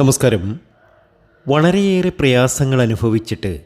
നമസ്കാരം. വളരെയേറെ പ്രയാസങ്ങൾ അനുഭവിച്ചിട്ട്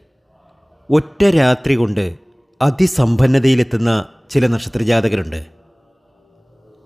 ഒറ്റ രാത്രി കൊണ്ട് അതിസമ്പന്നതയിലെത്തുന്ന ചില നക്ഷത്രജാതകരുണ്ട്.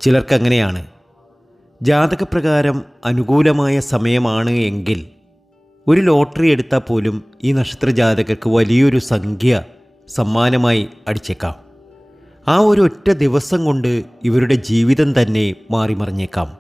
ചിലർക്കങ്ങനെയാണ്. ജാതകപ്രകാരം അനുകൂലമായ സമയമാണ് എങ്കിൽ ഒരു ലോട്ടറി എടുത്താൽ പോലും ഈ നക്ഷത്രജാതകർക്ക് വലിയൊരു സംഖ്യ സമ്മാനമായി അടിച്ചേക്കാം. ആ ഒരു ഒറ്റ ദിവസം കൊണ്ട് ഇവരുടെ ജീവിതം തന്നെ മാറിമറിഞ്ഞേക്കാം.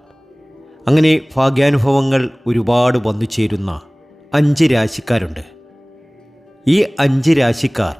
അങ്ങനെ ഭാഗ്യാനുഭവങ്ങൾ ഒരുപാട് വന്നു ചേരുന്ന അഞ്ച് രാശിക്കാരുണ്ട്. ഈ അഞ്ച് രാശിക്കാർ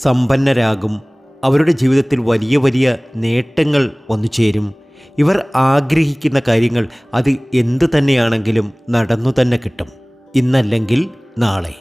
സമ്പന്നരാകും അവരുടെ ജീവിതത്തിൽ വലിയ വലിയ നേട്ടങ്ങൾ വന്നു ചേരും. ഇവർ ആഗ്രഹിക്കുന്ന കാര്യങ്ങൾ അത് എന്തു തന്നെയാണെങ്കിലും നടന്നു തന്നെ കിട്ടും. ഇന്നല്ലെങ്കിൽ നാളെ.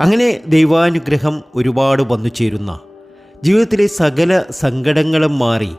അങ്ങനെ ദൈവാനുഗ്രഹം ഒരുപാട് വന്നു ചേരുന്ന ജീവിതത്തിലെ സകല സങ്കടങ്ങളും മാറി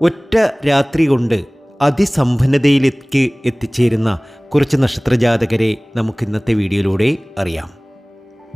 ഒറ്റ രാത്രി കൊണ്ട് അതിസമ്പന്നതയിലേക്ക് എത്തിച്ചേരുന്ന കുറച്ച് നക്ഷത്രജാതകരെ നമുക്ക് ഇന്നത്തെ വീഡിയോയിലൂടെ അറിയാം.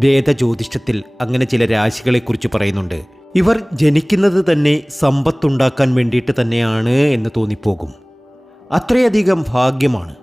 വേദജ്യോതിഷത്തിൽ അങ്ങനെ ചില രാശികളെക്കുറിച്ച് പറയുന്നുണ്ട്. ഇവർ ജനിക്കുന്നത് തന്നെ സമ്പത്തുണ്ടാക്കാൻ വേണ്ടിയിട്ട് തന്നെയാണ് എന്ന് തോന്നിപ്പോകും. അത്രയധികം ഭാഗ്യമാണ്.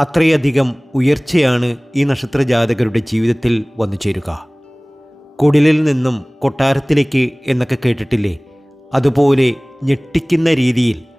അത്രയധികം ഉയർച്ചയാണ് ഈ നക്ഷത്രജാതകരുടെ ജീവിതത്തിൽ വന്നു ചേരുക. കുടിലിൽ നിന്നും കൊട്ടാരത്തിലേക്ക് എന്നൊക്കെ കേട്ടിട്ടില്ലേ? അതുപോലെ ഞെട്ടിക്കുന്ന രീതിയിൽ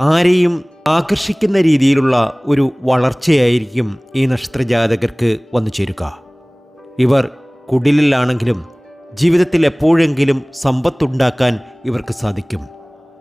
ആരെയും ആകർഷിക്കുന്ന രീതിയിലുള്ള ഒരു വളർച്ചയായിരിക്കും ഈ നക്ഷത്രജാതകർക്ക് വന്നു ചേരുക. ഇവർ കുടിലിലാണെങ്കിലും ജീവിതത്തിൽ എപ്പോഴെങ്കിലും സമ്പത്തുണ്ടാക്കാൻ ഇവർക്ക് സാധിക്കും.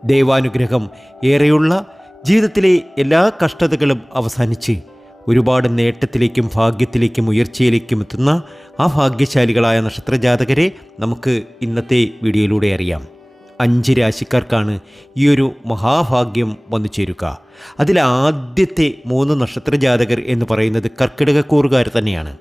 ദൈവാനുഗ്രഹം ഏറെയുള്ള ജീവിതത്തിലെ എല്ലാ കഷ്ടതകളും അവസാനിച്ച് ഒരുപാട് നേട്ടത്തിലേക്കും ഭാഗ്യത്തിലേക്കും ഉയർച്ചയിലേക്കും എത്തുന്ന ആ ഭാഗ്യശാലികളായ നക്ഷത്രജാതകരെ നമുക്ക് ഇന്നത്തെ വീഡിയോയിലൂടെ അറിയാം. അഞ്ച് രാശിക്കാർക്കാണ് ഈ ഒരു മഹാഭാഗ്യം വന്നു ചേരുക. അതിൽ ആദ്യത്തെ മൂന്ന് നക്ഷത്ര ജാതകർ എന്ന് പറയുന്നത് കർക്കിടകക്കൂറുകാർ തന്നെയാണ്.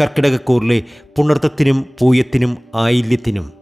കർക്കിടകക്കൂറിലെ പുണർത്തത്തിനും പൂയത്തിനും ആയില്യത്തിനും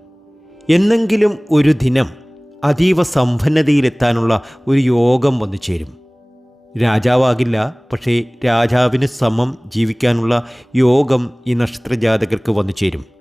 എന്നെങ്കിലും ഒരു ദിനം അതീവ സമ്പന്നതയിലെത്താനുള്ള ഒരു യോഗം വന്നു ചേരും. രാജാവാകില്ല പക്ഷേ രാജാവിന് സമം ജീവിക്കാനുള്ള യോഗം ഈ നക്ഷത്രജാതകർക്ക് വന്നു ചേരും.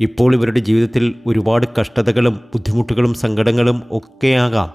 ഇപ്പോൾ ഇവരുടെ ജീവിതത്തിൽ ഒരുപാട് കഷ്ടതകളും ബുദ്ധിമുട്ടുകളും സങ്കടങ്ങളും ഒക്കെയാകാം.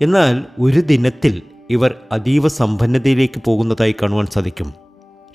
എന്നാൽ ഒരു ദിനത്തിൽ ഇവർ അതീവ സമ്പന്നതയിലേക്ക് പോകുന്നതായി കാണുവാൻ സാധിക്കും.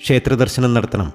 ക്ഷേത്ര ദർശനം നടത്തണം.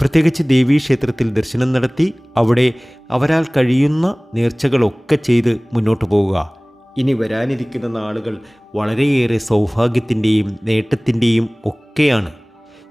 പ്രത്യേകിച്ച് ദേവീ ക്ഷേത്രത്തിൽ ദർശനം നടത്തി അവിടെ അവരാൽ കഴിയുന്ന നേർച്ചകളൊക്കെ ചെയ്ത് മുന്നോട്ട് പോവുക. ഇനി വരാനിരിക്കുന്ന നാളുകൾ വളരെയേറെ സൗഭാഗ്യത്തിന്റെയും നേട്ടത്തിന്റെയും ഒക്കെയാണ്.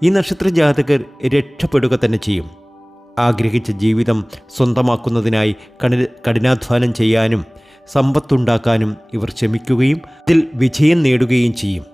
ഈ നക്ഷത്ര ജാതകർ രക്ഷപ്പെടുക തന്നെ ചെയ്യും. ആഗ്രഹിച്ച ജീവിതം സ്വന്തമാക്കുന്നതിനായി കഠി കഠിനാധ്വാനം ചെയ്യാനും സമ്പത്തുണ്ടാക്കാനും ഇവർ ശ്രമിക്കുകയും അതിൽ വിജയം നേടുകയും ചെയ്യും.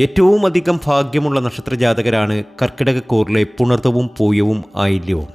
ഏറ്റവും അധികം ഭാഗ്യമുള്ള നക്ഷത്രജാതകരാണ് കർക്കിടകക്കൂറിലെ പുണർത്തവും പൂയവും ആയില്യവും.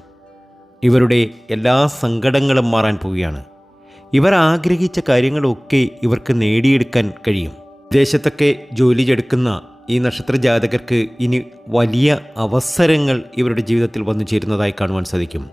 ഇവരുടെ എല്ലാ സങ്കടങ്ങളും മാറാൻ പോവുകയാണ്. ഇവർ ആഗ്രഹിച്ച കാര്യങ്ങളൊക്കെ ഇവർക്ക് നേടിയെടുക്കാൻ കഴിയും. ദേശത്തൊക്കെ ജോലി എടുക്കുന്ന ഈ നക്ഷത്ര ജാതകർക്ക് ഇനി വലിയ അവസരങ്ങൾ ഇവരുടെ ജീവിതത്തിൽ വന്നു ചേരുന്നതായി കാണുവാൻ സാധിക്കും.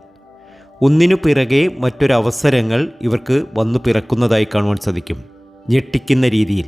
ഒന്നിനു പിറകെ മറ്റൊരവസരങ്ങൾ ഇവർക്ക് വന്നു പിറക്കുന്നതായി കാണുവാൻ സാധിക്കും. ഞെട്ടിക്കുന്ന രീതിയിൽ.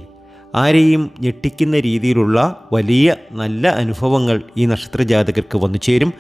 ആരെയും ഞെട്ടിക്കുന്ന രീതിയിലുള്ള വലിയ നല്ല അനുഭവങ്ങൾ ഈ നക്ഷത്ര ജാതകർക്ക് വന്നു ചേരും.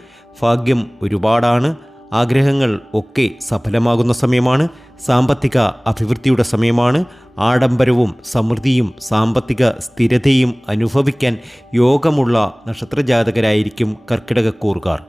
ഭാഗ്യം ഒരുപാടാണ്. ആഗ്രഹങ്ങൾ ഒക്കെ സഫലമാകുന്ന സമയമാണ്. സാമ്പത്തിക അഭിവൃദ്ധിയുടെ സമയമാണ്. ആഡംബരവും സമൃദ്ധിയും സാമ്പത്തിക സ്ഥിരതയും അനുഭവിക്കാൻ യോഗമുള്ള നക്ഷത്രജാതകരായിരിക്കും കർക്കിടകക്കൂറുകാർ.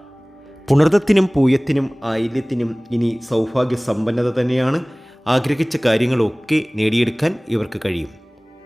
പുണർദത്തിനും പൂയത്തിനും ആയില്യത്തിനും ഇനി സൗഭാഗ്യ സമ്പന്നത തന്നെയാണ് ആഗ്രഹിച്ച കാര്യങ്ങളൊക്കെ നേടിയെടുക്കാൻ ഇവർക്ക് കഴിയും.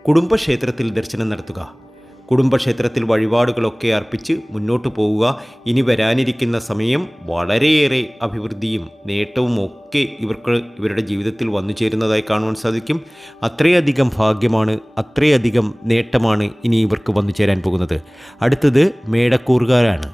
കുടുംബക്ഷേത്രത്തിൽ ദർശനം നടത്തുക. കുടുംബക്ഷേത്രത്തിൽ വഴിപാടുകളൊക്കെ അർപ്പിച്ച് മുന്നോട്ട് പോവുക. ഇനി വരാനിരിക്കുന്ന സമയം വളരെയേറെ അഭിവൃദ്ധിയും നേട്ടവും ഒക്കെ ഇവർക്ക് ഇവരുടെ ജീവിതത്തിൽ വന്നു ചേരുന്നതായി കാണുവാൻ സാധിക്കും. അത്രയധികം ഭാഗ്യമാണ് അത്രയധികം നേട്ടമാണ് ഇനി ഇവർക്ക് വന്നു ചേരാൻ പോകുന്നത്. അടുത്തത് മേടക്കൂറുകാരാണ്.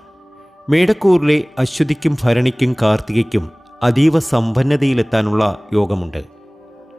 മേടക്കൂറിലെ അശ്വതിക്കും ഭരണിക്കും കാർത്തികയ്ക്കും അതീവ സമ്പന്നതയിലെത്താനുള്ള യോഗമുണ്ട്.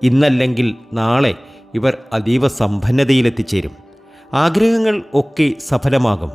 ഇന്നല്ലെങ്കിൽ നാളെ ഇവർ അതീവ സമ്പന്നതയിലെത്തിച്ചേരും. ആഗ്രഹങ്ങൾ ഒക്കെ സഫലമാകും.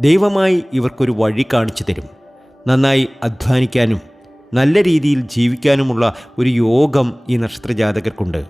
ദൈവമായി ഇവർക്കൊരു വഴി കാണിച്ചു തരും. നന്നായി അധ്വാനിക്കാനും നല്ല രീതിയിൽ ജീവിക്കാനുമുള്ള ഒരു യോഗം ഈ നക്ഷത്രജാതകർക്കുണ്ട്.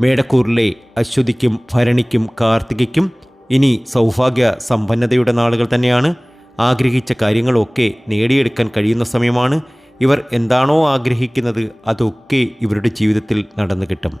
മേടക്കൂറിലെ അശ്വതിക്കും ഭരണിക്കും കാർത്തികയ്ക്കും ഇനി സൗഭാഗ്യ സമ്പന്നതയുടെ നാളുകൾ തന്നെയാണ്. ആഗ്രഹിച്ച കാര്യങ്ങളൊക്കെ നേടിയെടുക്കാൻ കഴിയുന്ന സമയമാണ്. ഇവർ എന്താണോ ആഗ്രഹിക്കുന്നത് അതൊക്കെ ഇവരുടെ ജീവിതത്തിൽ നടന്നു കിട്ടും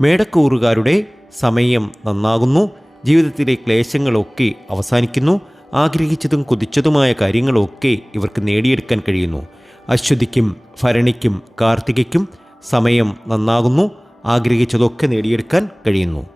മേടക്കൂറുകാരുടെ സമയം നന്നാകുന്നു. ജീവിതത്തിലെ ക്ലേശങ്ങളൊക്കെ അവസാനിക്കുന്നു ആഗ്രഹിച്ചതും കൊതിച്ചതുമായ കാര്യങ്ങളൊക്കെ ഇവർക്ക് നേടിയെടുക്കാൻ കഴിയുന്നു. അശ്വതിക്കും ഭരണിക്കും കാർത്തികയ്ക്കും സമയം നന്നാകുന്നു ആഗ്രഹിച്ചതൊക്കെ നേടിയെടുക്കാൻ കഴിയുന്നു.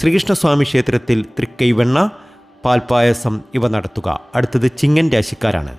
ശ്രീകൃഷ്ണസ്വാമി ക്ഷേത്രത്തിൽ തൃക്കൈവെണ്ണ പാൽപ്പായസം ഇവ നടത്തുക. അടുത്തത് ചിങ്ങൻ രാശിക്കാരാണ്.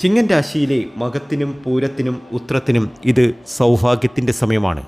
ചിങ്ങൻ രാശിയിലെ മകത്തിനും പൂരത്തിനും ഉത്രത്തിനും ഇത് സൗഭാഗ്യത്തിന്റെ സമയമാണ്.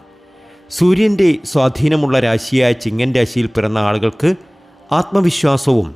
സൂര്യന്റെ സ്വാധീനമുള്ള രാശിയായ ചിങ്ങൻ രാശിയിൽ പിറന്ന ആളുകൾക്ക് ആത്മവിശ്വാസവും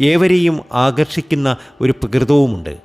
ഏവരെയും ആകർഷിക്കുന്ന ഒരു പ്രകൃതവുമുണ്ട്.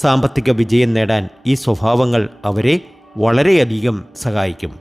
സാമ്പത്തിക വിജയം നേടാൻ ഈ സ്വഭാവങ്ങൾ അവരെ വളരെയധികം സഹായിക്കും.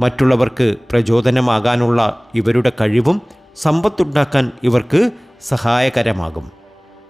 മറ്റുള്ളവർക്ക് പ്രചോദനമാകാനുള്ള ഇവരുടെ കഴിവും സമ്പത്തുണ്ടാക്കാൻ ഇവർക്ക് സഹായകരമാകും.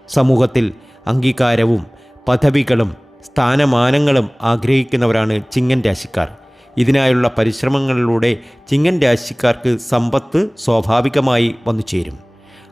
സമൂഹത്തിൽ അംഗീകാരവും പദവികളും സ്ഥാനമാനങ്ങളും ആഗ്രഹിക്കുന്നവരാണ് ചിങ്ങൻ രാശിക്കാർ. ഇതിനായുള്ള പരിശ്രമങ്ങളിലൂടെ ചിങ്ങൻ രാശിക്കാർക്ക് സമ്പത്ത് സ്വാഭാവികമായി വന്നു ചേരും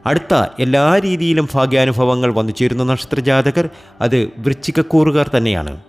അടുത്ത എല്ലാ രീതിയിലും ഭാഗ്യാനുഭവങ്ങൾ വന്നു ചേരുന്ന നക്ഷത്രജാതകർ അത് വൃശ്ചികക്കൂറുകാർ തന്നെയാണ്.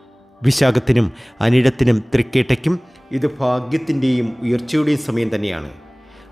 വിശാഖത്തിനും അനിഴത്തിനും തൃക്കേട്ടയ്ക്കും ഇത് ഭാഗ്യത്തിന്റെയും ഉയർച്ചയുടെയും സമയം തന്നെയാണ്.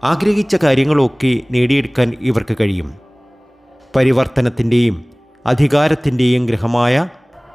ആഗ്രഹിച്ച കാര്യങ്ങളൊക്കെ നേടിയെടുക്കാൻ ഇവർക്ക് കഴിയും. പരിവർത്തനത്തിന്റെയും അധികാരത്തിന്റെയും ഗ്രഹമായ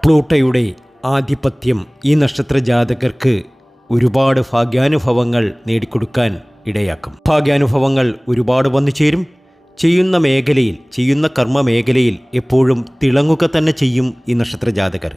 പ്ലൂട്ടയുടെ ആധിപത്യം ഈ നക്ഷത്ര ജാതകർക്ക് ഒരുപാട് ഭാഗ്യാനുഭവങ്ങൾ നേടിക്കൊടുക്കാൻ ഇടയാക്കും. ഭാഗ്യാനുഭവങ്ങൾ ഒരുപാട് വന്നു ചേരും. ചെയ്യുന്ന മേഖലയിൽ ചെയ്യുന്ന കർമ്മ മേഖലയിൽ എപ്പോഴും തിളങ്ങുക തന്നെ ചെയ്യും ഈ നക്ഷത്ര ജാതകർ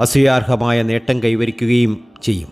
അസൂയാർഹമായ നേട്ടം കൈവരിക്കുകയും ചെയ്യും.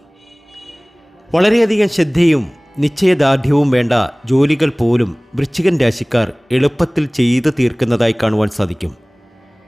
വളരെയധികം ശ്രദ്ധയും നിശ്ചയദാർഢ്യവും വേണ്ട ജോലികൾ പോലും വൃശ്ചികൻ രാശിക്കാർ എളുപ്പത്തിൽ ചെയ്തു തീർക്കുന്നതായി കാണുവാൻ സാധിക്കും.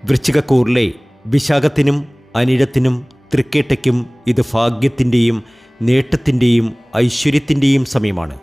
വൃശ്ചികക്കൂറിലെ വിശാഖത്തിനും അനിഴത്തിനും തൃക്കേട്ടയ്ക്കും ഇത് ഭാഗ്യത്തിന്റെയും നേട്ടത്തിന്റെയും ഐശ്വര്യത്തിന്റെയും സമയമാണ്.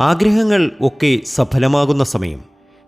ആഗ്രഹങ്ങൾ ഒക്കെ സഫലമാകുന്ന സമയം.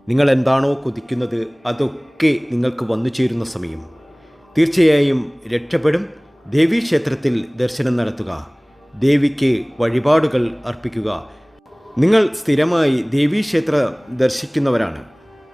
നിങ്ങൾ എന്താണോ കൊതിക്കുന്നത് അതൊക്കെ നിങ്ങൾക്ക് വന്നു ചേരുന്ന സമയം. തീർച്ചയായും രക്ഷപ്പെടും. ദേവീക്ഷേത്രത്തിൽ ദർശനം നടത്തുക. ദേവിക്ക് വഴിപാടുകൾ അർപ്പിക്കുക. നിങ്ങൾ സ്ഥിരമായി ദേവീക്ഷേത്രം ദർശിക്കുന്നവരാണ്.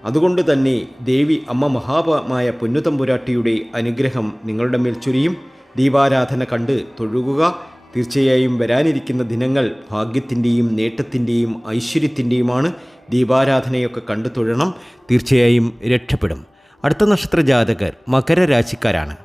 അതുകൊണ്ട് തന്നെ ദേവി അമ്മ മഹാപമായ പൊന്നുതമ്പുരാട്ടിയുടെ അനുഗ്രഹം നിങ്ങളുടെ മേൽ ചുരിയും. ദീപാരാധന കണ്ട് തൊഴുകുക. തീർച്ചയായും വരാനിരിക്കുന്ന ദിനങ്ങൾ ഭാഗ്യത്തിന്റെയും നേട്ടത്തിന്റെയും ഐശ്വര്യത്തിന്റെയുമാണ് ദീപാരാധനയൊക്കെ കണ്ടു തൊഴണം. തീർച്ചയായും രക്ഷപ്പെടും. അടുത്ത നക്ഷത്ര ജാതകർ മകരരാശിക്കാരാണ്.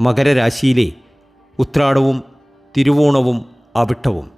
മകരരാശിയിലെ ഉത്രാടവും തിരുവോണവും അവിട്ടവും.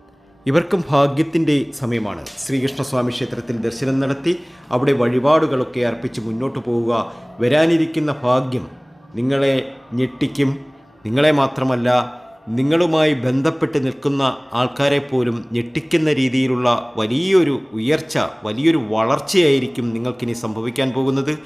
ഇവർക്കും ഭാഗ്യത്തിന്റെ സമയമാണ്. ശ്രീകൃഷ്ണസ്വാമി ക്ഷേത്രത്തിൽ ദർശനം നടത്തി അവിടെ വഴിപാടുകളൊക്കെ അർപ്പിച്ച് മുന്നോട്ട് പോവുക. വരാനിരിക്കുന്ന ഭാഗ്യം നിങ്ങളെ ഞെട്ടിക്കും. നിങ്ങളെ മാത്രമല്ല നിങ്ങളുമായി ബന്ധപ്പെട്ട് നിൽക്കുന്ന ആൾക്കാരെ പോലും ഞെട്ടിക്കുന്ന രീതിയിലുള്ള വലിയൊരു ഉയർച്ച വലിയൊരു വളർച്ചയായിരിക്കും നിങ്ങൾക്കിനി സംഭവിക്കാൻ പോകുന്നത്.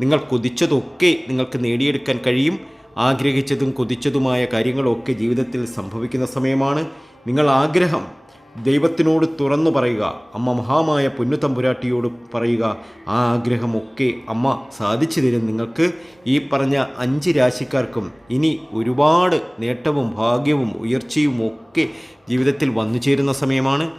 നിങ്ങൾ കൊതിച്ചതൊക്കെ നിങ്ങൾക്ക് നേടിയെടുക്കാൻ കഴിയും. ആഗ്രഹിച്ചതും കൊതിച്ചതുമായ കാര്യങ്ങളൊക്കെ ജീവിതത്തിൽ സംഭവിക്കുന്ന സമയമാണ്. നിങ്ങൾ ആഗ്രഹം ദൈവത്തിനോട് തുറന്നു പറയുക. അമ്മ മഹാമായ പൊന്നുതമ്പുരാട്ടിയോട് പറയുക ആ ആഗ്രഹമൊക്കെ അമ്മ സാധിച്ചു തരും നിങ്ങൾക്ക്. ഈ പറഞ്ഞ അഞ്ച് രാശിക്കാർക്കും ഇനി ഒരുപാട് നേട്ടവും ഭാഗ്യവും ഉയർച്ചയും ഒക്കെ ജീവിതത്തിൽ വന്നു ചേരുന്ന സമയമാണ്.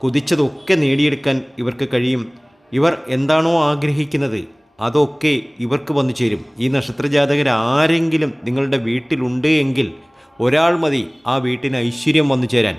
കൊതിച്ചതൊക്കെ നേടിയെടുക്കാൻ ഇവർക്ക് കഴിയും. ഇവർ എന്താണോ ആഗ്രഹിക്കുന്നത് അതൊക്കെ ഇവർക്ക് വന്നു ചേരും. ഈ നക്ഷത്രജാതകർ ആരെങ്കിലും നിങ്ങളുടെ വീട്ടിലുണ്ട് എങ്കിൽ ഒരാൾ മതി ആ വീട്ടിന് ഐശ്വര്യം വന്നു ചേരാൻ.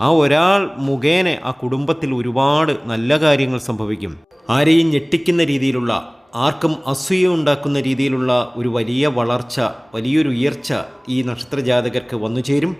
ആ ഒരാൾ മുഖേന ആ കുടുംബത്തിൽ ഒരുപാട് നല്ല കാര്യങ്ങൾ സംഭവിക്കും. ആരെയും ഞെട്ടിക്കുന്ന രീതിയിലുള്ള ആർക്കും അസൂയ ഉണ്ടാക്കുന്ന രീതിയിലുള്ള ഒരു വലിയ വളർച്ച വലിയൊരു ഉയർച്ച ഈ നക്ഷത്രജാതകർക്ക് വന്നു ചേരും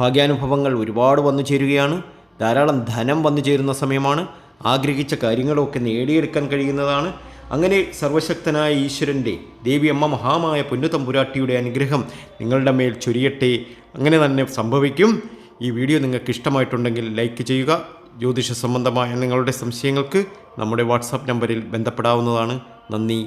ഭാഗ്യാനുഭവങ്ങൾ ഒരുപാട് വന്നു ചേരുകയാണ് ധാരാളം ധനം വന്നു ചേരുന്ന സമയമാണ്. ആഗ്രഹിച്ച കാര്യങ്ങളൊക്കെ നേടിയെടുക്കാൻ കഴിയുന്നതാണ്. അങ്ങനെ സർവശക്തനായ ഈശ്വരന്റെ ദേവിയമ്മ മഹാമായ പൊന്നുതമ്പുരാട്ടിയുടെ അനുഗ്രഹം നിങ്ങളുടെ മേൽ ചൊരിയട്ടെ. അങ്ങനെ തന്നെ സംഭവിക്കും. ഈ വീഡിയോ നിങ്ങൾക്ക് ഇഷ്ടമായിട്ടുണ്ടെങ്കിൽ ലൈക്ക് ചെയ്യുക. ജ്യോതിഷ സംബന്ധമായ നിങ്ങളുടെ സംശയങ്ങൾക്ക് നമ്മുടെ വാട്സാപ്പ് നമ്പറിൽ ബന്ധപ്പെടാവുന്നതാണ്. നന്ദി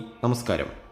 നമസ്കാരം.